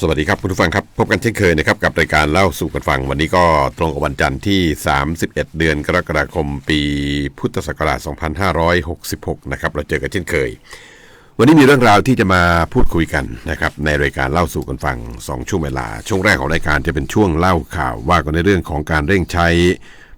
สวัสดีครับคุณผู้ฟังครับ พบกันเช่นเคยนะครับกับรายการเล่าสู่กันฟัง วันนี้ก็ตรงกับวันจันทร์ที่ 31 เดือนกรกฎาคมปีพุทธศักราช 2566 นะครับเราเจอกันเช่นเคย วันนี้มีเรื่องราวที่จะมาพูดคุยกันนะครับในรายการเล่าสู่กันฟัง 2 ช่วงเวลา ช่วงแรกของรายการจะเป็นช่วงเล่าข่าวว่ากันในเรื่องของการเร่งใช้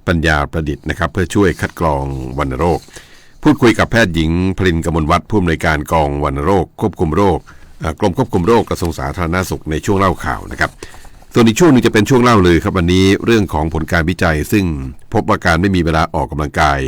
ปัญญาประดิษฐ์นะครับเพื่อช่วยคัดกรองวัณโรค พูดคุยกับแพทย์หญิงพรินกมลวัฒน์ผู้อำนวยการกองวัณโรค ควบคุมโรค กรมควบคุมโรคกระทรวงสาธารณสุขในช่วงเล่าข่าวนะครับ ส่วนอีกช่วงนึงจะเป็นช่วงเล่าเลยครับวันนี้เรื่องของผลการวิจัย ซึ่งพบว่าการไม่มีเวลาออกกำลังกาย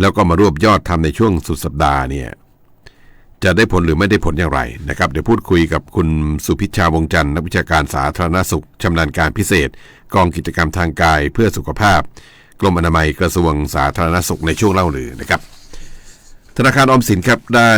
แล้วก็มารวบยอดทำในช่วงสุดสัปดาห์เนี่ยจะได้ผลหรือไม่ได้ผลอย่างไรนะครับ เดี๋ยวพูดคุยกับคุณสุพิชชาวงจันทร์นักวิชาการสาธารณสุขชำนาญการพิเศษ กองกิจกรรมทางกายเพื่อสุขภาพ กรมอนามัยกระทรวงสาธารณสุขในช่วงเล่าลือนะครับ ธนาคารออมสินครับได้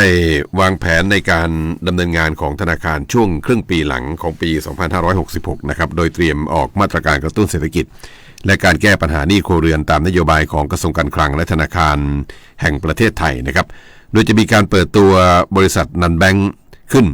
วางแผนในการดำเนินงานของธนาคารช่วงครึ่งปีหลังของปี 2566 นะครับ โดยเตรียมออกมาตรการกระตุ้นเศรษฐกิจ และการแก้ปัญหาหนี้ครัวเรือนตามนโยบายของกระทรวงการคลังและธนาคารแห่งประเทศไทยนะครับ โดยจะมีการเปิดตัวบริษัทนันแบงค์ขึ้น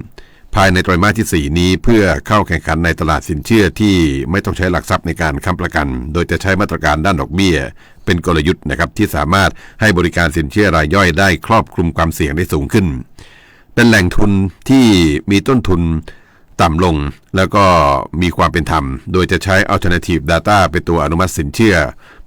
ภายในไตรมาสที่ 4 นี้เพื่อเข้าแข่งขันในตลาดสินเชื่อที่ไม่ต้องใช้หลักทรัพย์ในการค้ำประกัน โดยจะใช้มาตรการด้านดอกเบี้ย เป็นกลยุทธ์นะครับที่สามารถให้บริการสินเชื่อรายย่อยได้ครอบคลุมความเสี่ยงได้สูงขึ้น เป็นแหล่งทุนที่มีต้นทุนต่ำลงแล้วก็มีความเป็นธรรม โดยจะใช้ Alternative Data เป็นตัวอนุมัติสินเชื่อ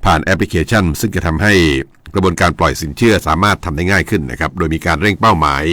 ผ่านแอปพลิเคชัน ซึ่งจะทำให้กระบวนการปล่อยสินเชื่อสามารถทำได้ง่ายขึ้นนะครับ โดยมีการเร่งเป้าหมาย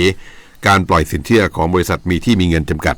การปล่อยสินเชื่อของบริษัทมีที่มีเงินจำกัด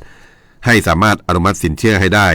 ให้สามารถอนุมัติสินเชื่อให้ได้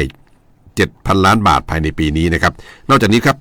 7,000 ล้านบาทภายในปีนี้นะครับ นอกจากนี้ครับ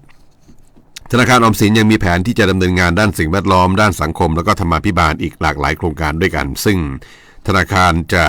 ธนาคารออมสินยังมีแผนที่จะดำเนินงานด้านสิ่งแวดล้อม ด้านสังคม แล้วก็ธรรมาภิบาลอีกหลากหลายโครงการด้วยกัน ซึ่งธนาคารจะ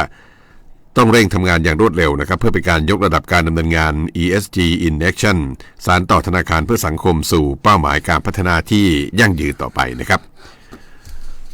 ต้องเร่งทำงานอย่างรวดเร็วนะครับ เพื่อเป็นการยกระดับการดำเนินงาน ESG in Action สารต่อธนาคารเพื่อสังคมสู่เป้าหมายการพัฒนาที่ยั่งยืนต่อไปนะครับ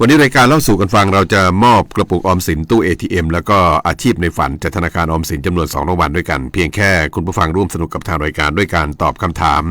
วันนี้รายการเล่าสู่กันฟังเราจะมอบกระปุกออมสินตู้ ATM แล้วก็อาชีพในฝันจากธนาคารออมสินจำนวน2รางวัลด้วยกัน เพียงแค่คุณผู้ฟังร่วมสนุกกับทางรายการด้วยการตอบคำถาม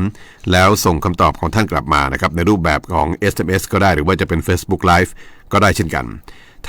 แล้วส่งคำตอบของท่านกลับมานะครับในรูปแบบของ SMS ก็ได้หรือว่าจะเป็น Facebook Live ก็ได้เช่นกัน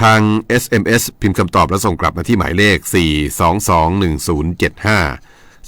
ทาง SMS พิมพ์คำตอบแล้วส่งกลับมาที่หมายเลข 4221075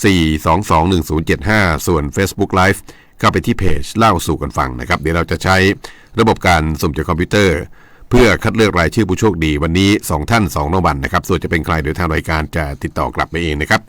4221075 ส่วน Facebook Live เข้าไปที่เพจเล่าสู่กันฟังนะครับ เดี๋ยวเราจะใช้ระบบการสุ่มจากคอมพิวเตอร์ พื่อคัดเลือกรายชื่อผู้โชคดีวันนี้ 2 ท่าน2รางวัลนะครับส่วนจะเป็นใครเดี๋ยวทางรายการจะติดต่อกลับไปเองนะครับ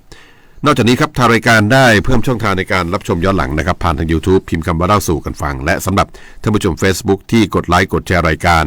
นอกจากนี้ครับทางรายการได้เพิ่มช่องทางในการรับชมย้อนหลังนะครับ ผ่านทาง YouTube พิมพ์คำว่าเล่าสู่กันฟัง และสำหรับท่านผู้ชม Facebook ที่กดไลค์กดแชร์รายการ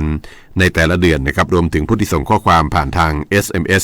ในแต่ละเดือนนะครับรวมถึงผู้ที่ส่งข้อความผ่านทาง SMS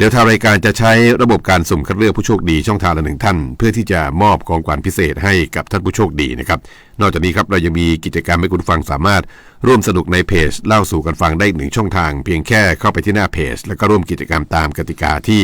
เดี๋ยวทางรายการจะใช้ระบบการสุ่มคัดเลือกผู้โชคดีช่องทางละหนึ่งท่าน เพื่อที่จะมอบของขวัญพิเศษให้กับท่านผู้โชคดีนะครับ นอกจากนี้ครับเรายังมีกิจกรรมให้คุณฟังสามารถร่วมสนุกในเพจเล่าสู่กันฟังได้หนึ่งช่องทาง เพียงแค่เข้าไปที่หน้าเพจ แล้วก็ร่วมกิจกรรมตามกติกาที่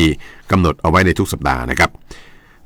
กำหนดเอาไว้ในทุกสัปดาห์นะครับ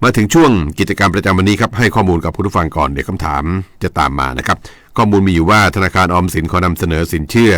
มาถึงช่วงกิจกรรมประจำวันนี้ครับให้ข้อมูลกับคุณผู้ฟังก่อนเดี๋ยวคำถามจะตามมานะครับข้อมูลมีอยู่ว่าธนาคารออมสินขอนำเสนอสินเชื่อ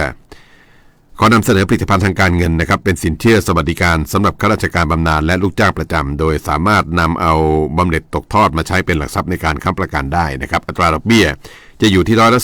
ขอนำเสนอผลิตภัณฑ์ทางการเงินนะครับ เป็นสินเชื่อสวัสดิการสำหรับข้าราชการบำนาญและลูกจ้างประจำโดยสามารถนำเอาบำเหน็จตกทอดมาใช้เป็นหลักทรัพย์ในการค้ำประกันได้นะครับ อัตราดอกเบี้ยจะอยู่ที่ร้อยละ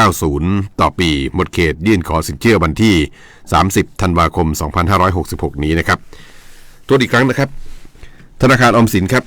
4.490 ต่อปี หมดเขตยื่นขอสินเชื่อวันที่ 30 ธันวาคม 2566 นี้นะครับตัวอีกครั้งนะครับ ธนาคารออมสินครับ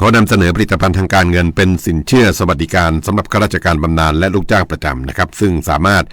ขอนำเสนอผลิตภัณฑ์ทางการเงินเป็นสินเชื่อสวัสดิการสำหรับข้าราชการบำนาญและลูกจ้างประจำนะครับ ซึ่งสามารถ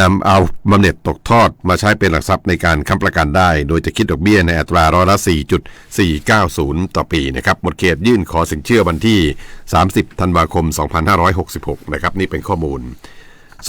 นำเอาบำเหน็จตกทอดมาใช้เป็นหลักทรัพย์ในการค้ำประกันได้ โดยจะคิดดอกเบี้ยในอัตราร้อยละ 4.490 ต่อปีนะครับหมดเขตยื่นขอสินเชื่อวันที่ 30 ธันวาคม 2566 นะครับนี่เป็นข้อมูล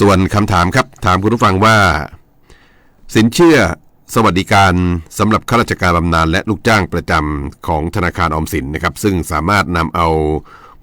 ส่วนคำถามครับถามคุณผู้ฟังว่า สินเชื่อ สวัสดิการสำหรับข้าราชการบำนาญและลูกจ้างประจำของธนาคารออมสินนะครับ ซึ่งสามารถนำเอา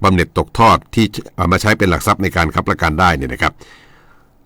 บำเหน็จตกทอดที่เอามาใช้เป็นหลักทรัพย์ในการค้ำประกันได้เนี่ยนะครับ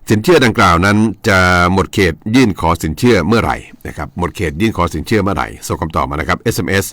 สินเชื่อดังกล่าวนั้น จะหมดเขตยื่นขอสินเชื่อเมื่อไหร่นะครับหมดเขตยื่นขอสินเชื่อเมื่อไหร่ส่งคำตอบมานะครับ SMS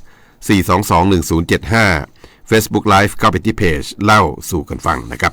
4221075 Facebook Live เข้าไปที่เพจเล่าสู่กันฟังนะครับ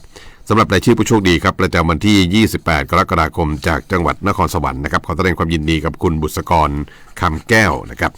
สำหรับรายชื่อผู้โชคดีครับประจำวันที่ 28 กรกฎาคม จากจังหวัดนครสวรรค์นะครับขอแสดงความยินดีกับคุณบุษกรคำแก้วนะครับ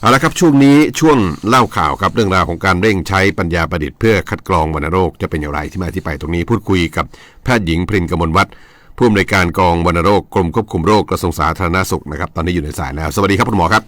เอาละครับช่วงนี้ช่วงเล่าข่าวครับเรื่องราวของการเร่งใช้ปัญญาประดิษฐ์เพื่อคัดกรองวัณโรคจะเป็นอย่างไรที่มาที่ไปตรงนี้พูดคุยกับแพทย์หญิงพรินกมลวัฒน์ผู้อำนวยการกองวัณโรคกรมควบคุมโรคกระทรวงสาธารณสุขนะครับตอนนี้อยู่ในสายแล้ว สวัสดีครับคุณหมอครับ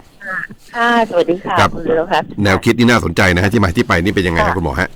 ค่ะสวัสดีค่ะครับคุณวิโรพัฒน์แนวคิดนี่น่าสนใจนะฮะที่มาที่ไปนี่เป็นยังไงครับคุณหมอฮะ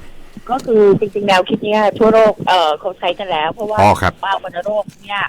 ก็คือจริงๆแนวคิดเนี้ยทั่วโลกเอ่อเขาใช้กันแล้ว เพราะว่าอ๋อครับ ว่าวัณโรคเนี่ย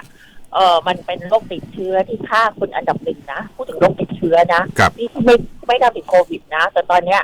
เอ่อมันเป็นโรคติดเชื้อที่ฆ่าคนอันดับหนึ่งนะพูดถึงโรคติดเชื้อนะครับ นี่ไม่ไม่ได้ติดโควิดนะ แต่ตอนเนี้ย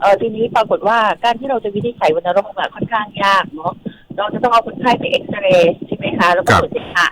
เออทีนี้ปรากฏว่าการที่เราจะวินิจฉัยวัณโรคอะค่อนข้างยากเนาะเราจะต้องเอาคนไข้ไปเอ็กซเรย์ใช่ไหมคะแล้วก็ครับตรวจเสค่ะ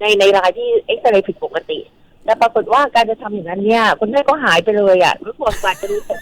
ในในรายที่เอ็กซเรย์ผิดปกติ แต่ปรากฏว่าการจะทำอย่างนั้นเนี่ยคนไข้ก็หายไปเลยอะรู้ตัวกว่าจะรู้สึก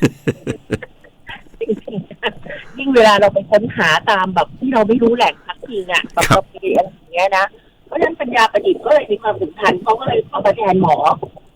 จริงๆยิ่งเวลาเราไปค้นหาตามแบบที่เราไม่รู้แหล่งพักพิงอะแบบครับเราไปอะไรอย่างเงี้ยนะเพราะฉะนั้นปัญญาประดิษฐ์ก็เลยมีความสำคัญเขาก็เลยเอามาแทนหมอ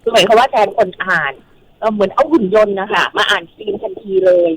คือหมายความว่าแทนคนอ่านเออเหมือนเอาหุ่นยนต์นะคะมาอ่านฟิล์มทันทีเลย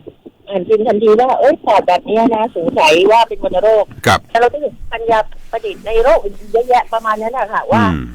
อ่านฟิล์มทันทีว่าเอ้ยปอดแบบเนี้ยนะสงสัยว่าเป็นวัณโรคครับแต่เราก็เห็นปัญญาประดิษฐ์ในโรคอื่นๆเยอะแยะประมาณนั้นแหละค่ะว่าอืม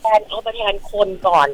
แทนเอามาแทนคนก่อน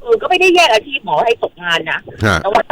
เออก็ไม่ได้แยกอาชีพหมอให้ตกงานนะฮะแต่ว่า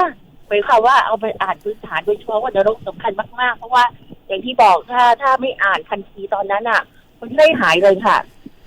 หมายความว่าเอาไปอ่านพื้นฐานโดยเฉพาะว่าโรคสำคัญมากๆ เพราะว่าอย่างที่บอกถ้าถ้าไม่อ่านทันทีตอนนั้นอะคนไม่หายเลยค่ะ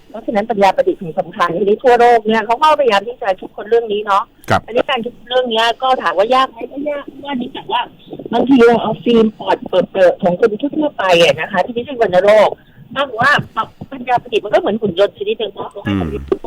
เพราะฉะนั้นปัญญาประดิษฐ์ถึงสำคัญทีนี้ทั่วโลกเนี่ยเขาก็พยายามที่จะคิดคนเรื่องนี้เนาะครับอันนี้การคิดเรื่องเนี้ยก็ถามว่ายากไหมก็ยากเพราะว่านี่แต่ว่าบางทีเราเอาฟิล์มปอดเปิดๆของคนทั่วๆไปอะนะคะ ที่ไม่ใช่วัณโรคมากกว่าปัญญาประดิษฐ์มันก็เหมือนหุ่นยนต์ชนิดหนึ่งเนาะเราให้คอมพิวเตอร์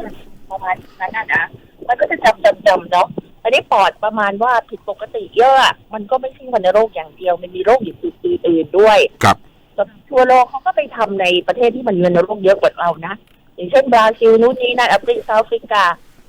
ประมาณนั้นน่ะนะมันก็จะจำจำจำเนาะ อันนี้ปอดประมาณว่าผิดปกติเยอะอะ มันก็ไม่ใช่วัณโรคอย่างเดียว มันมีโรคอย่างอื่นๆด้วย ครับแต่ทั่วโลกเขาก็ไปทำในประเทศที่มันมีวัณโรคเยอะกว่าเรานะ อย่างเช่นบราซิลนู้นนี่นั่นแอฟริกาเซาท์แอฟริกา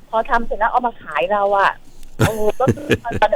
พอทำเสร็จแล้วเอามาขายเราอะโอ้ก็คือตอนนั้น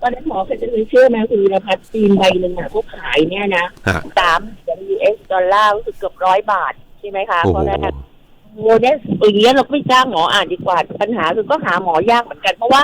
ตอนนั้นหมอเคยจะเคยเชื่อไหมคุณวีรพัฒน์จีนใบหนึ่งอะเขาขายเนี่ยนะฮะสามเหรียญ US ดอลลาร์รู้สึกเกือบร้อยบาท ใช่ไหมคะโอ้เพโหราะแรก โอ้เนี่ยอย่างเงี้ยเราก็ไม่จ้างหมออ่านดีกว่า ปัญหาคือก็หาหมอยากเหมือนกัน เพราะว่า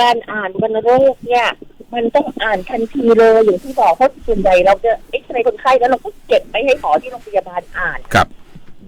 การอ่านวัณโรคเนี่ย มันต้องอ่านทันทีเลยอย่างที่บอกเพราะส่วนใหญ่เราจะเอ็กซเรย์คนไข้แล้วเราก็เก็บไปให้หมอที่โรงพยาบาลอ่านครับ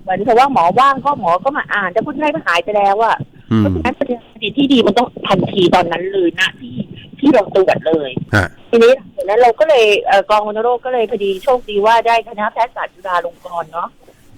เหมือนกับว่าหมอว่างก็หมอก็มาอ่าน แต่คนไข้ก็หายไปแล้วอะอืเพมราะฉะนั้นประเด็นที่ดีมันต้องทันทีตอนนั้นเลยนะที่ที่เราตรวจเลยฮะทีนี้ดังนั้นเราก็เลยเอ่อกองวัณโรคก็เลยพอดีโชคดีว่าได้คณะแพทยศาสตร์จุฬาลงกรณ์เนาะ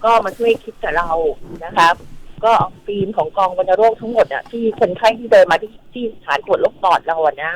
ก็มาช่วยคิดกับเรานะครับก็เอาฟิล์มของกองวัณโรคทั้งหมดอะที่คนไข้ที่เดินมาที่ที่สถานตรวจโรคปอดเราอะนะ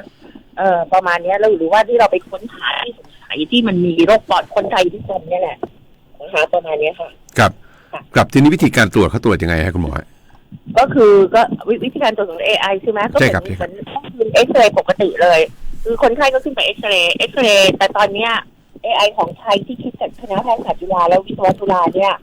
เออประมาณเนี้ยแล้วหรือว่าที่เราไปค้นหาที่สงสัยที่มันมีโรคปอดคนไทยทุกคนเนี่ยแหละนะคะประมาณเนี้ยค่ะครับค่ะครับทีนี้วิธีการตรวจเขาตรวจยังไงฮะคุณหมอฮะก็คือก็วิวิธีการตรวจของ AI ใช่ไหมก็ใช่เหครับมือนใช่เหครัมือบนคือเอ็กซเรย์ปกติเลย คือคนไข้ก็ขึ้นไปเอ็กซเรย์เอ็กซเรย์แต่ตอนเนี้ย AI ของไทยที่คิดจากคณะแพทยศาสตร์จุฬาและวิศวะจุฬาเนี่ย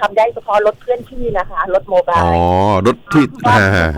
ทำได้เฉพาะรถเคลื่อนที่นะคะรถโมบาอ๋อยรถที่ฮะฮะ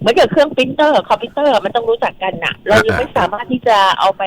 เหมือนกับเครื่องปรินเตอร์คอมพิวเตอร์มันต้องรู้จักกันน่ะ เรายังอ่าไม่สามารถที่จะเอาไป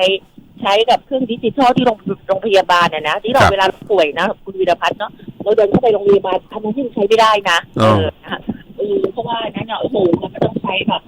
ใช้กับเครื่องดิจิทัลที่โรงโรงพยาบาลน่ะนะที่เราครับเวลาป่วยนะคุณวีรพัฒน์เนาะเราเดินเข้าไปโรงพยาบาลทำนั้นที่ใช้ไม่ได้นะอ๋เอออนะคะเออเพราะว่านั้นเนี่ยโอ้โหมันก็ต้องใช้แบบ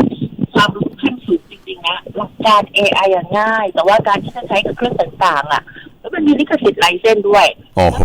ความรู้ขั้นสูงจริงๆนะหลักการ AI อย่างง่าย แต่ว่าการที่จะใช้กับเครื่องต่างๆอะแล้วมันมีลิขสิทธิ์ไลเซนส์ด้วยโอ้โห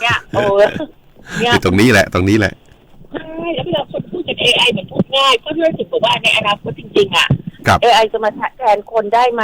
เนี่ยโอ้เนี่ยนี่ ตรงนี้แหละ ตรงนี้แหละใช่แล้วเวลาคนพูดกับ AI เหมือนพูดง่ายก็เรื่องถึงบอกว่าในอนาคตจริงๆ อะครับ AI จะมาแทนคนได้ไหม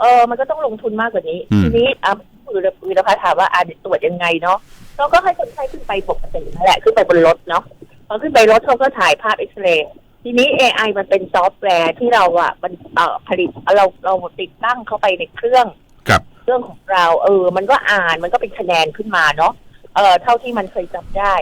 เออมันก็ต้องลงทุนมากกว่านี้อืมทีนี้อะวีรวีรพัฒน์ถามว่าอ่าตรวจยังไงเนาะเราก็ให้คนไข้ขึ้นไปปกตินั่นแหละ ขึ้นไปบนรถเนาะพอขึ้นไปรถเขาก็ถ่ายภาพเอ็กซเรย์ทีนี้ AI มันเป็นซอฟต์แวร์ที่เราอะมันเอ่อผลิตเราเราติดตั้งเข้าไปในเครื่อง ครับ เครื่องของเรา เออ มันก็อ่านมันก็เป็นคะแนนขึ้นมาเนาะ เออเท่าที่มันเคยจำได้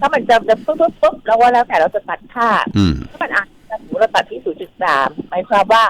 ถ้ามันจำจะปุ๊บปุ๊บปุ๊บแล้วว่าแล้วแต่เราจะตัดค่าอืมถ้ามันอ่านสมมติเราตัดที่0.3หมายความว่า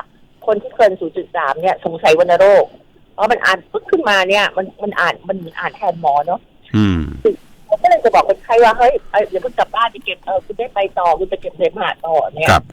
คนที่เกิน0.3เนี่ยสงสัยวัณโรคเพราะมันอ่านปึ๊บขึ้นมาเนี่ย มันมันอ่านมันอ่านแทนหมอเนาะอืมผมก็เลยจะบอกคนไข้ว่าเฮ้ยเอ้ยเดี๋ยวคุณกลับบ้านไปเก็บเออคุณได้ไปต่อคุณไปเก็บเสมหะต่อเนี่ยครับ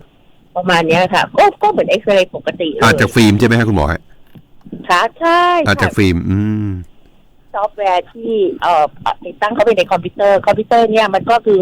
ประมาณเนี้ยค่ะ ก็ก็เหมือนเอ็กซเรย์ปกติเลยอาจจะฟิล์มใช่ไหมฮะคุณหมอฮะค่ะใช่อาจจะค่ะฟิล์ม อืม ซอฟต์แวร์ที่เอ่อติดตั้งเข้าไปในคอมพิวเตอร์คอมพิวเตอร์เนี่ยมันก็คือ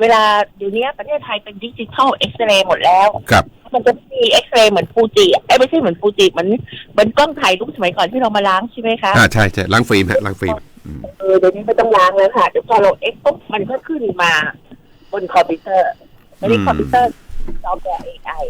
เวลาเดี๋ยวนี้ประเทศไทยเป็นดิจิทัลเอ็กซเรย์หมดแล้วครับมันจะมีเอ็กซเรย์เหมือนฟูจิไอ้ยไม่ใช่เหมือนฟูจิเหมือนเหมือนกล้องถ่ายรูปสมัยก่อนที่เรามาล้างใช่ไหมคะอ่าใช่ใช่ล้างฟิล์มฮะล้างฟิล์มอืมเออเดี๋ยวนี้ไม่ต้องล้างแล้วค่ะเดี๋ยวพอเราเอ็กปุ๊บมันก็ขึ้นมาบนคอมพิวเตอร์ไม่ได้คอมพิวเตอร์ซอฟต์แวร์ AI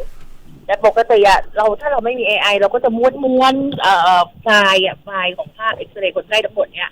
แต่ปกติอะเราถ้าเราไม่มี AI เราก็จะม้วนม้วนๆเอ่อไฟล์อะไฟล์ของภาพเอ็กซเรย์คนไข้ทั้งหมดเนี่ย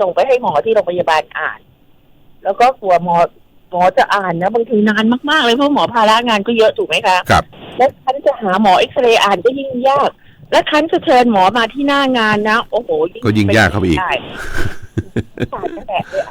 ส่งไปให้หมอที่โรงพยาบาลอ่าน แล้วแล้วก็กลัวหมอหมอจะอ่านนะบางทีนานมากๆเลยเพราะหมอภาระงานก็เยอะถูกไหมคะครับ แล้วคันจะหาหมอเอ็กซเรย์อ่านก็ยิ่งยาก และคันจะเชิญหมอมาที่หน้างานนะ โอ้โหก็ยิ่งยากเข้าไปอีกด้ศาสตร์ตั้งแต่เลย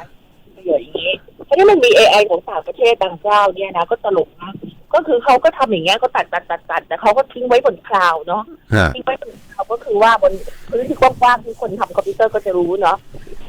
ประโยชน์อย่างนี้เพราะนี่มันมี AI ของต่างประเทศบางเจ้าเนี่ยนะก็ตลกนะก็ คือเขาก็ทำอย่างเงี้ยก็ตัดตัดตัดตัดแต่เขาก็ทิ้งไว้บนคลาวด์เนาะฮะทิ้งไว้บนคลาวด์ก็คือว่าบนพื้นที่กว้างๆที่คนทำคอมพิวเตอร์ก็จะรู้เนาะ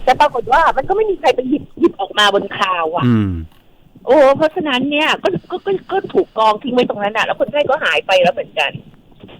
แต่ปรากฏว่ามันก็ไม่มีใครไปหยิบหยิบออกมาบนคลาวด์อะอืมโอ้เพราะฉะนั้นเนี่ยก็ก็ก็ก็ถูกกองทิ้งไว้ตรงนั้นอะแล้วคนไข้ก็หายไปแล้วเหมือนกัน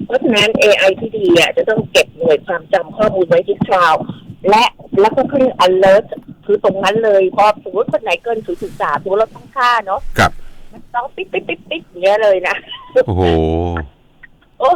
เพราะฉะนั้น AI ที่ดีอะจะต้องเก็บหน่วยความจำข้อมูลไว้ที่คลาวด์และแล้วก็เครื่อง alert คือตรงนั้นเลยพอสมมติคนไหนเกินศูนย์จุดสามสมมติเราต้องค่าเนาะค รับมันต้องปิ๊ดปิ๊ดปิ๊ดปิ๊ดอย่างเงี้ยเลยนะโอ้โหโอ้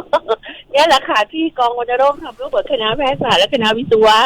เนี่ยแหละค่ะที่กองวัณโรคทำร่วมกับคณะแพทยศาสตร์และคณะวิศวะ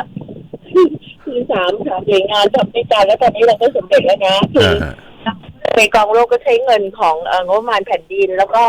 คือสามสามหน่วยงานทำด้วยกันแล้วตอนนี้เราก็สำเร็จแล้วนะคืออ่าในกองโลกก็ใช้เงินของเอ่องบประมาณแผ่นดิน แล้วก็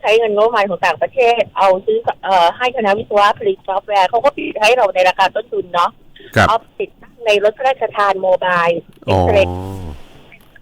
ใช้เงินงบประมาณของต่างประเทศ เอาซื้อเอ่อให้คณะวิศวะผลิตซอฟต์แวร์เขาก็ผลิตให้เราในราคาต้นทุนเนาะครับเอาติดตั้งในรถพระราชทานโมบายเอ็อ๋กอซเรย์พ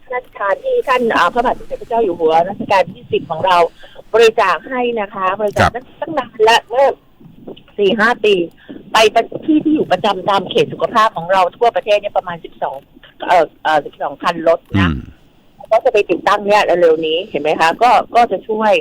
ระราชทานที่ท่านอ่าพระบาทสมเด็จพระเจ้าอยู่หัวรัชกาลที่สิบของเราบริจาคให้นะคะ บริจาคตั้งตั้งนานและเมื่อสี่ห้าปี ไปที่ที่อยู่ประจำตามเขตสุขภาพของเราทั่วประเทศเนี่ยประมาณสิบสองเอ่อเอ่อสิบสองคันรถอืนะมก็จะไปติดตั้งเนี่ยเร็วๆนี้เห็นไหมคะ ก็ก็จะช่วย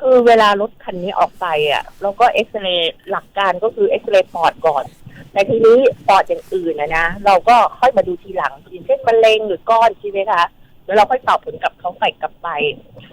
คือเวลารถคันนี้ออกไปอะเราก็เอ็กซเรย์หลักการก็คือเอ็กซเรย์ปอดก่อน แต่ทีนี้ปอดอย่างอื่นนะนะเราก็ค่อยมาดูทีหลังอย่างเช่นมะเร็งหรือก้อนใช่ไหมคะแล้วเราค่อยตอบผลกับเขาไปกลับไป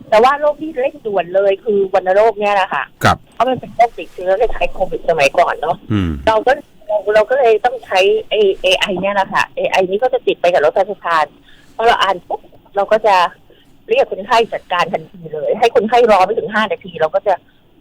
แต่ว่าโรคที่เร่งด่วนเลยคือวัณโรคเนี่ยแหละค่ะครับเพราะมันเป็นโรคติดเชื้อในใช้โควิดสมัยก่อนเนาะอืมเราก็เราเราก็เลยต้องใช้ A- AI เนี่ยแหละค่ะ AI นี้ก็จะติดไปกับรถพยาบาลพอเราอ่านปุ๊บเราก็จะเรียกคนไข้จัดการทันทีเลย ให้คนไข้รอไม่ถึงห้านาที เราก็จะ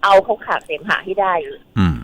เอาเขาขาดเสมหะให้ได้เลยอืม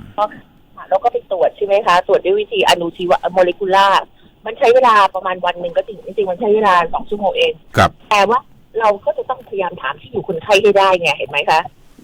แล้วก็ไปตรวจใช่ไหมคะ ตรวจด้วยวิธีอนุชีวะโมเลกุลาร์มันใช้เวลาประมาณวันหนึ่งก็จริงจริงๆมันใช้เวลาสองชั่วโมงเองครับแต่ว่าเราก็จะต้องพยายามถามที่อยู่คนไข้ให้ได้ไงเห็นไหมคะ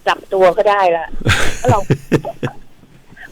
จับตัวก็ได้ละแล้วเรา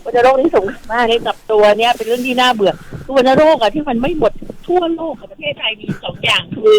วัณโรคที่สำคัญมากเนี่ยจับตัวเนี่ยเป็นเรื่องที่น่าเบื่อคือวัณโรคอะที่มันไม่หมดทั่วโลกกับประเทศไทยมีสองอย่างคือ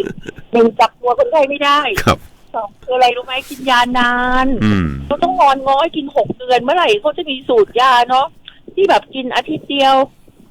หนึ่งจับตัวคนไข้ไม่ได้ครับสองคืออะไรรู้ไหมกินยานานอืมเราต้องนอนง้อยกินหกเดือนเมื่อไหร่เขาจะมีสูตรยาเนาะ ที่แบบกินอาทิตย์เดียว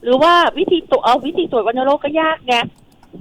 หรือว่าวิธีตรวจเอาวิธีตรวจวัณโรคก็ยากไง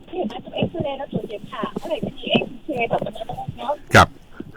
เห็นไหมต้องเอ็กซเรย์แล้วตรวจเจ็บขาเมื่อไหร่จะมีเอ็กซเรย์แบบวัณโรคเนาะครับ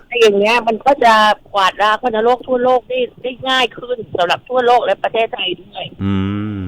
ไอ้อย่างเงี้ยมันก็จะกวาดล้างวัณโรคทั่วโลกได้ได้ง่ายขึ้นสำหรับทั่วโลกและประเทศไทยด้วย อืม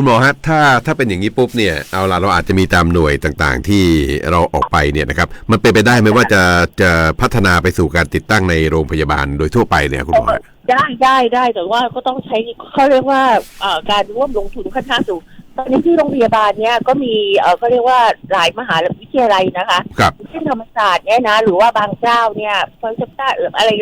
คุณหมอฮะถ้าถ้าเป็นอย่างนี้ปุ๊บเนี่ยเอาล่ะเราอาจจะมีตามหน่วยต่างๆ ที่เราออกไปเนี่ยนะครับมันเป็นไปได้ไหมว่าจะจะพัฒนาไปสู่การติดตั้งในโรงพยาบาลโดยทั่วไปเนี่ยคุณหมอฮะได้ได้ได้แต่ว่าก็ต้องใช้เขาเรียกว่าเอ่อการร่วมลงทุนค่อนข้างสูงตอนนี้ที่โรงพยาบาลเนี่ยก็มีเอ่อเขาเรียกว่าหลายมหาวิทยาลัยนะคะครับเช่นธรรมศาสตร์เนี่ยนะหรือว่าบางเจ้าเนี่ยฟอร์ซต้าหรืออะไรอ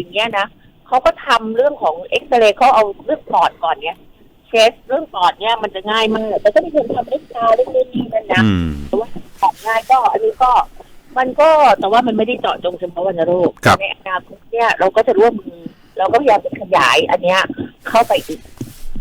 ย่างเงี้ยนะเขาก็ทำเรื่องของเอ็กซเรย์เขาเอาเรื่องปอดก่อนเนี่ย เชสเรื่องปอดเนี่ยมันจะง่ายมากแต่ก็มีคนทำเอ็กซาเรื่องนี้นั่นนะอืมปอดง่ายก็อันนี้ก็มันก็แต่ว่ามันไม่ได้เจาะจงเฉพาะวัณโรคครับในอนาคตเนี่ยเราก็จะร่วมมือเราก็พยายามจะขยายอันเนี้ยเข้าไปอีก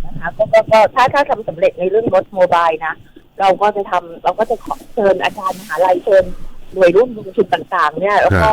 นะคะก็ก็ก็ถ้าถ้าทำสำเร็จในเรื่องรถโมบายนะเราก็จะทำเราก็จะขอเชิญอาจารย์มหาลัยเชิญหน่วยร่วมลงทุนต่างๆ เนี่ย แล้วก็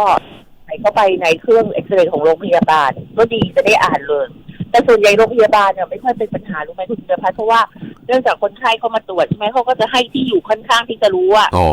ใส่เข้าไปในเครื่องเอ็กซเรย์ของโรงพยาบาล ก็ดีจะได้อ่านเลย แต่ส่วนใหญ่โรงพยาบาลเนี่ยไม่ค่อยเป็นปัญหารู้ไหมคุณเจรพัฒน์เพราะว่าเนื่องจากคนไข้เขามาตรวจใช่ไหมเขาก็จะให้ที่อยู่ค่อนข้างที่จะรู้ว่าอ๋อ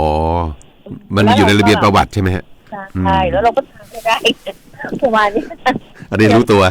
มันมีอยู่ในระเบียบประวัติใช่ไหมฮะใช่แล้วเราก็ทำไม่ได้ประมาณนี้อันนี้รู้ตัว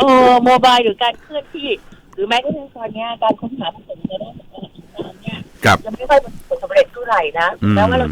เออโมบายหรือการเคลื่อนที่ หรือแม้กระทั่งตอนเนี้ยการค้นหาผลในด้านของเนี่ยครับยังไม่ค่อยประสบผลสำเร็จเท่าไหร่นะอืมแล้วว่าเรา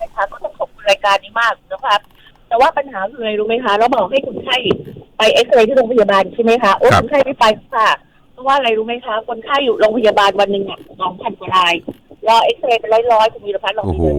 นะคะก็ต้องขอบคุณรายการนี้มากนะครับแต่ว่าปัญหาคืออะไรรู้ไหมคะ เราบอกให้คนไข้ ไปเอ็กซเรย์ที่โรงพยาบาลใช่ไหมคะโอ้คนไข้ไม่ไปค่ะ เพราะว่าอะไรรู้ไหมคะ คนไข้อยู่โรงพยาบาลวันหนึ่งอะสองพันกว่ารายรอเอ็กซเรย์เป็นร้อยๆคุณมีรพัฒน์ลองโอ้ไปโหดู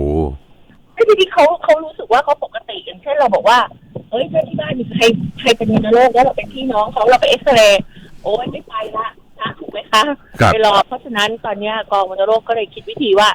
ไอ้ที่เขาเขารู้สึกว่าเขาปกติอย่างเช่นเราบอกว่าเฮ้ยถ้าที่บ้านมีใครใครเป็นวัณโรคแล้วเราเป็นพี่น้องเขาเราไปเอ็กซเรย์โอ้ยไม่ไปละนะถูกไหมคะครับไปรอเพราะฉะนั้นตอนเนี้ยกองวัณโรคก็เลยคิดวิธีว่า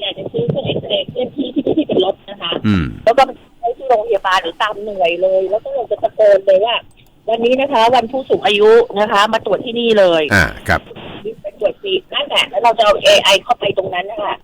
อยากจะซื้อเครื่องเอ็กซเรย์เคลื่อนที่ที่ไม่ใช่เป็นรถนะคะอืมแล้วก็ไปใช้ที่โรงพยาบาลหรือตามหน่วยเลย แล้วก็เราจะตะโกนเลยว่า วันนี้นะคะ วันผู้สูงอายุนะคะ มาตรวจที่นี่เลยอ่าครับไปตรวจฟรีนั่นแหละแล้วเราจะเอา AI เข้าไปตรงนั้นนะคะ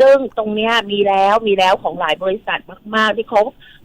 ซึ่งตรงเนี้ยมีแล้วมีแล้วของหลายบริษัทมาก ๆ ที่เขา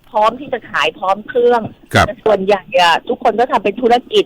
พร้อมที่จะขายพร้อมเครื่องครับแต่ส่วนใหญ่อะทุกคนก็ทำเป็นธุรกิจ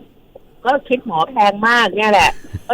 ก็คิดหมอแพงมากเนี่ยแหละก็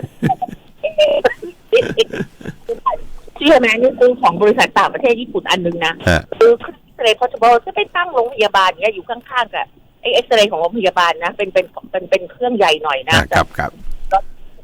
เชื่อไหมนี่คือของบริษัทต่างประเทศญี่ปุ่นอันหนึงนะ ฮะ คือเครื่องเอ็กซเรย์พอร์ตเบิลจะไปตั้งโรงพยาบาลเนี้ยอยู่ข้างๆกับ ไอเอ็กซเรย์ของโรงพยาบาลนะ เป็นเป็นเป็นเป็นเครื่องใหญ่หน่อยนะอะครับครับ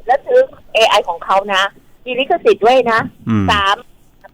แล้วซื้อ AI ของเขานะ มีลิขสิทธิ์ด้วยนะอืม สาม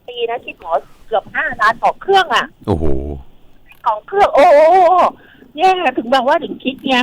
ปีนะคิดหมอเกือบห้าล้านต่อเครื่องอะ โอ้โห ของเครื่องโอ้แย่ถึงบอกว่าถึงคิดไง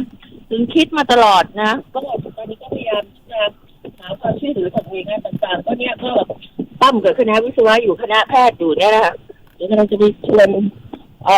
ถึงคิดมาตลอดนะก็ตอนนี้ก็พยายามที่จะหาความช่วยเหลือจากหน่วยงานต่างๆก็เนี่ยก็ปั้มกับคณะวิศวะอยู่คณะแพทย์อยู่เนี่ยนะคะเดี๋ยวกำลังจะมีชวนเอ่อ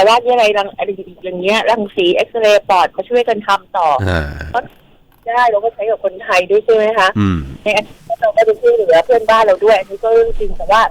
ราชวิทยาลัยรังอะไรอย่างเงี้ยรังสีเอ็กซเรย์ปอดมาช่วยกันทำต่ออ่าได้เราก็ใช้กับคนไทยด้วยใช่ไหมคะอืมในอันนี้เราก็จะช่วยเหลือเพื่อนบ้านเราด้วย อันนี้ก็เรื่องจริงแต่ว่า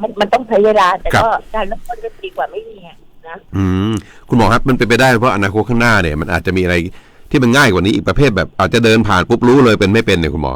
มันมันต้องใช้เวลาแต่ก็การเริ่มต้นก็ดีกว่าไม่มีอะนะอืมคุณหมอครับมันเป็นไปได้เพราะอนาคตข้างหน้าเนี่ย มันอาจจะมีอะไรที่มันง่ายกว่านี้อีกประเภทแบบอาจจะเดินผ่านปุ๊บรู้เลยเป็นไม่เป็นเนี่ยคุณหมอ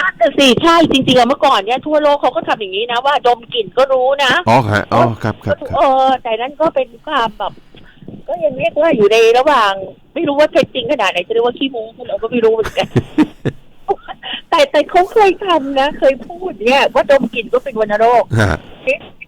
นั่นน่ะสิใช่จริงๆอะเมื่อก่อนเนี่ยทั่วโลกเขาก็ทำอย่างนี้นะว่าดมกลิ่นก็รู้นะอ๋อฮะอ๋อครับครับคเอรับอแต่นั้นก็เป็นความแบบ ก็ยังเรียกว่าอยู่ในระหว่าง ไม่รู้ว่าเท็จจริงขนาดไหนจะเรียกว่าขี้โม้เราก็ไม่รู้เหมือนกัน แต่แต่เขาเคยทำนะ เคยพูดเนี่ยว่าดมกลิ่นก็เป็นวัณโรค ฮะ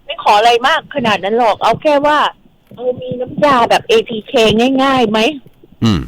ไม่ขออะไรมากขนาดนั้นหรอก เอาแค่ว่าเออมีน้ำยาแบบ ATK ง่ายๆไหมอืม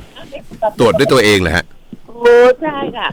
ตรวจด้วยตัวเองแหละฮะ โอ้ใช่ค่ะ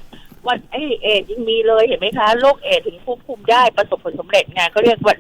วันไอเอดยังมีเลยเห็นไหมคะโรคเอดถึงควบคุมได้ประสบผลสำเร็จไงก็เรียกวัน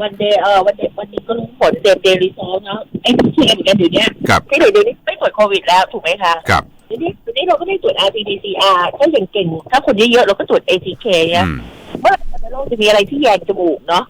วันเดย์เออวันเดย์วันนี้ก็รู้ผลเดย์เดย์รีซอลเนาะ ATK เหมือนกันเดี๋ยวนี้ครับที่เดี๋ยวนี้ไม่ตรวจโควิดแล้วถูกไหมคะครับเดี๋ยวนี้เดี๋ยวนี้เราก็ไม่ตรวจ RT-PCR ถ้าอย่างเก่ง ถ้าคนเยอะๆเราก็ตรวจ ATK เนี่ยอืมเมื่อไหร่ในโลกจะมีอะไรที่แยงจมูกเนาะ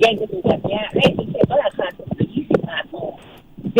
แยงจมูกแบบเนี้ยไอ้ที่เก็บก็ราคาถูกถึงยี่สิบบาทพอ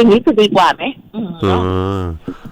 อย่างนี้คือดีกว่าไหมอืมเออ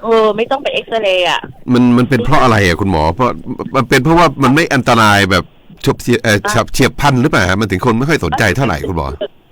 เออ ไม่ต้องไปเอ็กซเรย์อะ มันมันเป็นเพราะอะไรอะคุณหมอ เพราะมันเป็นเพราะว่ามันไม่อันตรายแบบชบเฉียเอ่อฉับเฉียบพลันหรือเปล่าฮะมันถึงคนไม่ค่อยสนใจเท่าไหร่คุณหมอ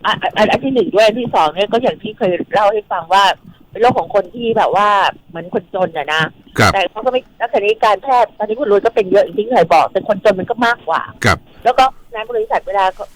อะอันอันอันที่หนึ่งด้วยอันที่สองเนี่ยก็อย่างที่เคยเล่าให้ฟังว่าเป็นโรคของคนที่แบบว่าเหมือนคนจนอะนะครับ แต่เขาก็ไม่แล้วทีนี้การแพทย์ตอนนี้คนรวยก็เป็นเยอะอย่างที่เคยบอกแต่คนจนมันก็มากกว่า ครับ แล้วก็งานบริษัทเวลาเขา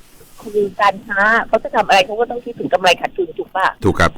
คือการค้าเขาจะทำอะไรเขาก็ต้องคิดถึงกำไรขาดทุนถูกป่ะถูกครับ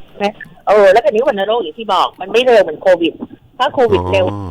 เออแล้วทีนี้วันโรคอย่างที่บอก มันไม่เร็วเหมือนโควิด ถ้าโควิดเร็วอ๋อ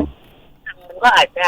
มันก็อาจจะ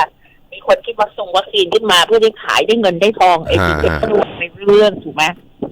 มีคนคิดวัคซงวัคซีนขึ้นมาเพื่อได้ขายได้เงินได้ทองไอ้ที่เก็บก็ดูในเรื่องถูกไหม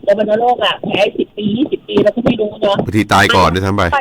แต่วันโรคอะแพ้สิบปียี่สิบปีเราก็ไม่รู้เนาะบางทีตายก่อนด้วยซ้ำไปไป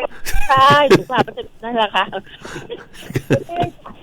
ใช่ถูกป่ะมันจะนั่นแหละค่ะ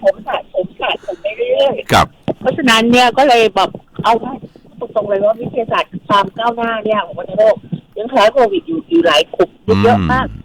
ผมสะสมสะสมไปเรื่อยกับๆเพราะฉะนั้นเนี่ยก็เลยแบบเอาว่าตรงๆเลยว่าวิทยาศาสตร์ความก้าวหน้าเนี่ยของวันโรคยังแพ้โควิดอยู่อยู่หลายกลุ่มอืเยอะมมากไ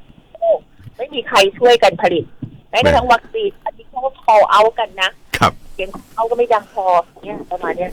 ม่มีใครช่วยกันผลิตแม้กระทั่งวัคซีนอันนี้เขาก็ call out กันนะครับเสียง call out ก็ไม่ดังพอเนี่ยประมาณเนี้ย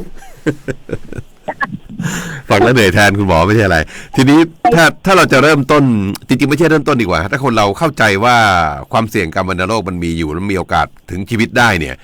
ฟังแล้วเหนื่อยแทนคุณหมอไม่ใช่อะไร ทีนี้ถ้าถ้าเราจะเริ่มต้นจริงๆไม่ใช่เริ่มต้นดีกว่า ถ้าคนเราเข้าใจว่าความเสี่ยงการวัณโรคมันมีอยู่แล้วมีโอกาสถึงชีวิตได้เนี่ย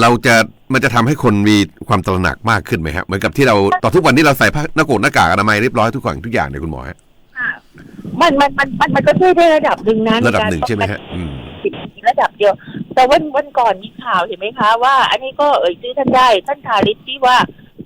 เราจะมันจะทำให้คนมีความตระหนักมากขึ้นไหมฮะเหมือนกับที่เราต่อทุกวันนี้เราใส่ผ้าหน้ากากหน้ากากอนามัยเรียบร้อยทุกอย่างทุกอย่างเนี่ยคุณหมอฮะ มันมันมันมันมันก็ช่วยได้ระดับหนึ่งนะระดับหนึ่งใช่ไหมฮะอืมในระดับเดียว แต่วันวันก่อนมีข่าวเห็นไหมคะ ว่า อันนี้ก็เอ่ยชื่อท่านได้ท่านทาริสที่ว่า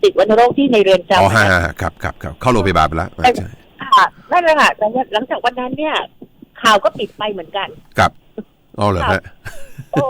ติดวัณโรคที่ในเรือนจำอ๋อฮะฮะครับครับครับเข้าโรงพยาบาลไปแล้วอ่าใช่ค่ะนั่นแหละค่ะแต่ว่าหลังจากวันนั้นเนี่ย ข่าวก็ปิดไปเหมือนกันครับอ๋อเหรอฮะโอ้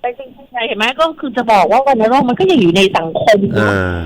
แต่จริงๆเห็นไหมก็คือจะบอกว่าวัณโรคมันก็ยังอยู่ในสังคมเอนะอ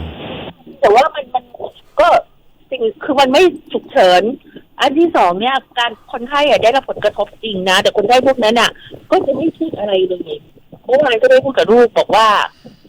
แต่ว่ามันมันก็สิ่งคือมันไม่ฉุกเฉิน อันที่สองเนี่ยการคนไข้อะได้รับผลกระทบจริงนะ แต่คนไข้พวกนั้นอะ ก็จะไม่พูดอะไรเลยเมื่อวานก็ได้พูดกับลูกบอกว่า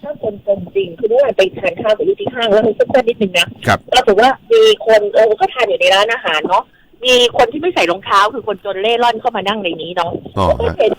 ถ้าคนจนจริงคือเมื่อวานไปทานข้าวกับลูกที่ห้างแล้วมันก็นิดนึงนะครับปรากฏว่ามีคนเออก็ทานอยู่ในร้านอาหารเนาะมีคนที่ไม่ใส่รองเท้าคือคนจนเล่ร่อนเข้ามานั่งในนี้เนาะอ๋อก็ไม่ฮะเป็น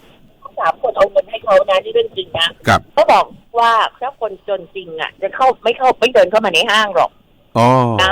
สามคนเอาเงินให้เขานะนี่เรื่องจริงนะครับก็บอกว่าถ้าคนจนจริงอะ จะเข้าไม่เข้าไม่เดินเข้ามาในห้างหรอกอ๋อโอ้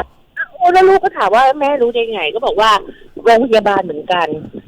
แล้วลูกก็ถามว่าแม่รู้ได้ไง ก็บอกว่าโรงพยาบาลเหมือนกัน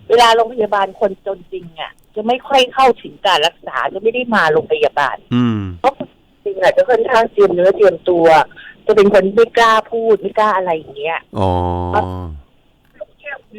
เวลาโรงพยาบาลคนจนจริงอะ จะไม่ค่อยเข้าถึงการรักษาจะไม่ได้มาโรงพยาบาลอืมเพราะคนจริงอะจะค่อนข้างเตรียมเนื้อเตรียมตัว จะเป็นคนไม่กล้าพูดไม่กล้าอะไรอย่างเงี้ยอ๋อ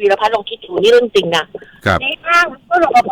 วีรพัฒน์ลองคิดดูนี่เรื่องจริงนะครับในห้างก็รปภ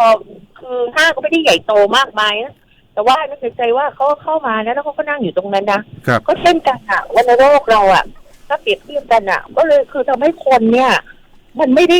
คือห้างก็ไม่ได้ใหญ่โตมากมายนะแต่ว่านึกในใจว่าเขาเข้ามานะแล้วเขาก็นั่งอยู่ตรงนั้นนะครับก็เช่นกันอะวันโรคเราอะ ถ้าเปรียบเทียบกันอะ ก็เลยคือทำให้คนเนี่ย มันไม่ได้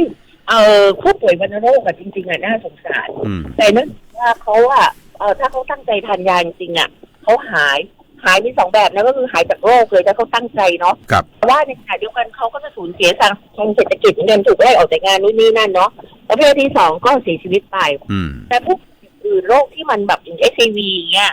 เอ่อผู้ป่วยวัณโรคอะจริงๆอะน่าสงสารอืมแต่เนื่องจากว่าเขาอะเอ่อถ้าเขาตั้งใจทานยาจริงๆอะเขาหายหายมีสองแบบนะก็คือหายจากโรคเลยถ้าเขาตั้งใจเนาะครับแต่ว่าในขณะเดียวกันเขาก็จะสูญเสียทางทางเศรษฐกิจเหมือนกันถูกไล่ออกจากงานนู่นนี่นั่นเนาะประเภทที่สองก็เสียชีวิตไปอืมแต่พวกอื่นโรคที่มันแบบอย่างเอชไอวีเงี้ย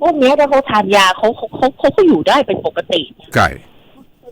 พวกเนี้ยถ้าเขาทานยาเขาเขาเขาเขาก็อยู่ได้เป็นปกติใช่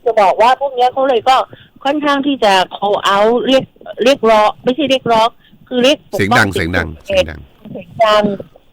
จะบอกว่าพวกเนี้ยเขาเลยก็ค่อนข้างที่จะ call out เรียกเรียกร้องไม่ใช่เรียกร้องคือเรียกปกเสียงป้ดังเสียงดังเสีเสียยงงดังเสียงดัง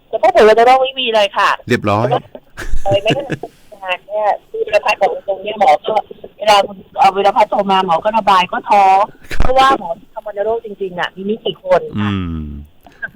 แต่พวกผมเราจะต้องไม่มีเลยค่ะ เรียบร้อยเลยไม่ต้องงานเนี่ยคือเวลาพัดบอกตรงๆเนี่ยหมอก็เวลาคุณเอาเวลาพัดโทรมาหมอก็ระบายก็ท้อเพราะว่าหมอทำวัณโรคจริงๆอะมีไม่กี่คนอืค่ะม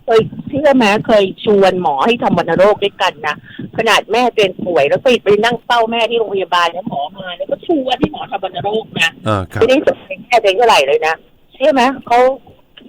เคยเชื่อไหมเคยชวนหมอให้ทำวัณโรคด้วยกันนะขนาดแม่เป็นป่วยแล้วไปไปนั่งเฝ้าแม่ที่โรงพยาบาลแล้วหมอมาแล้วก็ ชวนที่หมอทำวัณโรคนะเออครับไม่ได้สนใจแค่ตัวเองเท่าไหร่เลยนะเชื่อไหมเขา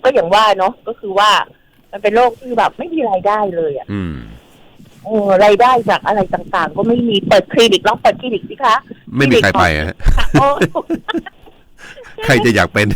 ก็อย่างว่าเนาะก็คือว่า มันเป็นโรคที่แบบไม่มีรายได้เลยอะอืมเออรายได้จากอะไรต่างๆ ก็ไม่มีเปิดคลินิกลองเปิดคลินิกสิคะไม่มีใครไปอะฮะค่ะโอ้ใครจะอยากเป็น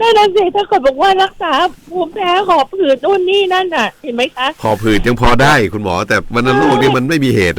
นั่นน่ะสิถ้าเกิดบอกว่ารักษาภูมิแพ้หอบหืดนู่นนี่นั่นน่ะ เห็นไหมคะพอผืดยังพอได้คุณหมอ แต่วันนั้นโรคนี่มันไม่มีเหตุ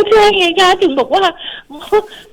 ก็ก็ใช่ไงคะถึงบอกว่า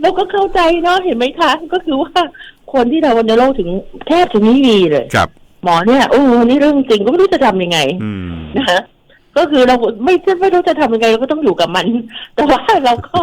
เราก็เข้าใจเนาะเห็นไหมคะ ก็คือว่าคนที่เราวันโรคถึงแทบจะไม่มีเลยครับ หมอเนี่ยโอ้นี่เรื่องจริงก็ไม่รู้จะทำยังไงอืมนะคะก็คือเราไม่ไม่รู้จะทำยังไงเราก็ต้องอยู่กับมัน แต่ว่าเราก็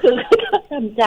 คือก็ทำใจ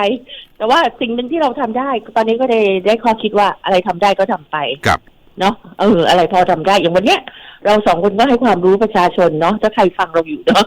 แต่ว่าสิ่งหนึ่งที่เราทำได้ ตอนนี้ก็ได้ได้ข้อคิดว่าอะไรทำได้ก็ทำไปครับ เนาะเอออะไรพอทำได้อย่างวันเนี้ย เราสองคนก็ให้ความรู้ประชาชนเนาะถ้าใครฟังเราอยู่เนาะ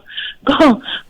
ก็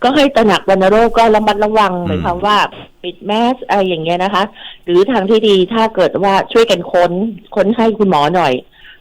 ก็ให้ตระหนักวัณโรคก็ระมัดระวังหมายความว่าปิดแมสอะไรอย่างเงี้ยนะคะ หรือทางที่ดีถ้าเกิดว่าช่วยกันค้นค้นให้คุณหมอหน่อย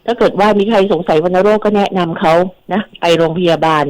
ถ้าเกิดว่ามีใครสงสัยวัณโรคก็แนะนำเขานะไปโรงพยาบาล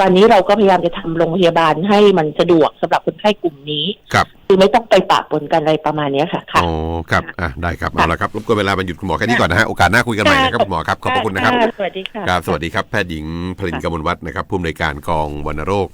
ตอนนี้เราก็พยายามจะทำโรงพยาบาลให้มันสะดวกสำหรับคนไข้กลุ่มนี้ครับคือไม่ต้องไปปะปนกันอะไรประมาณเนี้ยค่ะค่ะโอ้ครับอะได้ครับเอาละครับรบกวนเวลามันหยุดคุณหมอแค่นี้ก่อนนะฮะโอกาสหน้าคุยกันใหม่นะครับคุณหมอครับขอบพระคุณนะครับสวัสดีค่ะครับสวัสดีครับแพทย์หญิงพลินกมลวัฒน์นะครับผู้อำนวยการกองวัณโรค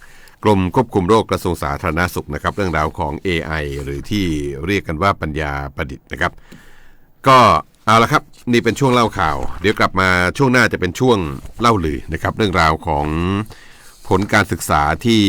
กรมควบคุมโรคกระทรวงสาธารณสุขนะครับ เรื่องราวของ AI หรือที่เรียกกันว่าปัญญาประดิษฐ์นะครับ ก็เอาละครับ นี่เป็นช่วงเล่าข่าว เดี๋ยวกลับมาช่วงหน้าจะเป็นช่วงเล่าลือนะครับ เรื่องราวของ ผลการศึกษาที่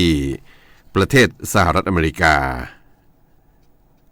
ประเทศสหรัฐอเมริกา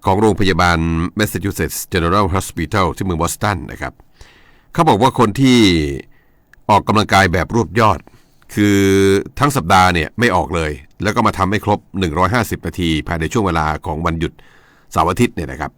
ของโรงพยาบาล Massachusetts General Hospital ที่เมืองบอสตันนะครับ เขาบอกว่าคนที่ออกกำลังกายแบบรวบยอด คือทั้งสัปดาห์เนี่ยไม่ออกเลย แล้วก็มาทำให้ครบ 150 นาทีภายในช่วงเวลาของวันหยุดเสาร์อาทิตย์เนี่ยนะครับ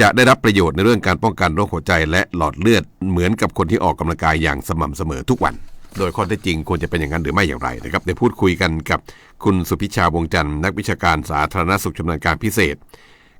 จะได้รับประโยชน์ในเรื่องการป้องกันโรคหัวใจและหลอดเลือดเหมือนกับคนที่ออกกำลังกายอย่างสม่ำเสมอทุกวัน โดยข้อเท็จจริงควรจะเป็นอย่างนั้นหรือไม่อย่างไรนะครับเดี๋ยวพูดคุยกันกับคุณสุพิชาวงจันทร์นักวิชาการสาธารณสุขชำนาญการพิเศษ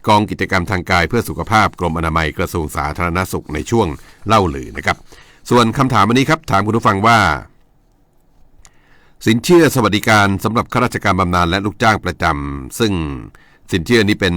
กองกิจกรรมทางกายเพื่อสุขภาพกรมอนามัยกระทรวงสาธารณสุขในช่วงเล่าหลือนะครับ ส่วนคำถามวันนี้ครับถามคุณผู้ฟังว่า สินเชื่อสวัสดิการสำหรับข้าราชการบำนาญและลูกจ้างประจำซึ่งสินเชื่อนี้เป็น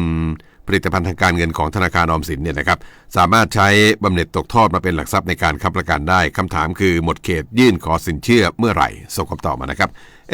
ผลิตภัณฑ์ทางการเงินของธนาคารออมสินเนี่ยนะครับสามารถใช้บำเหน็จตกทอดมาเป็นหลักทรัพย์ในการค้ำประกันได้คำถามคือหมดเขตยื่นขอสินเชื่อเมื่อไหร่ ส่งคำตอบมานะครับ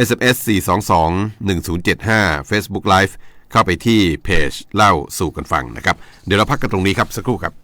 SMS 422 1075 Facebook Live เข้าไปที่เพจเล่าสู่กันฟังนะครับ เดี๋ยวเราพักกันตรงนี้ครับสักครู่ครับ